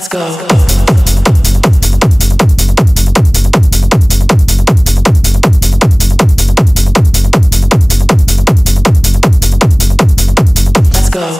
Let's go. Let's go.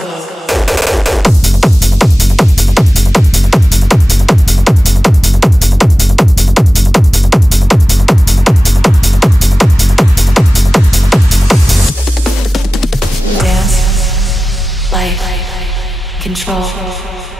Life, control,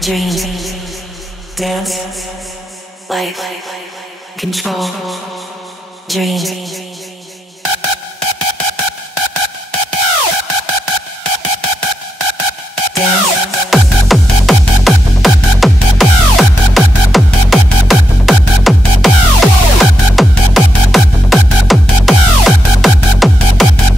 dreams, dance, life, control, dreams. Dance.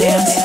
dance.